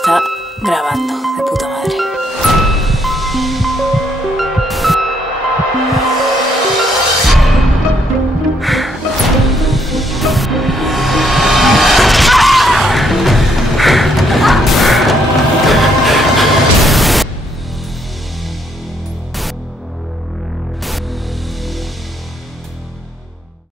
está grabando, de puta.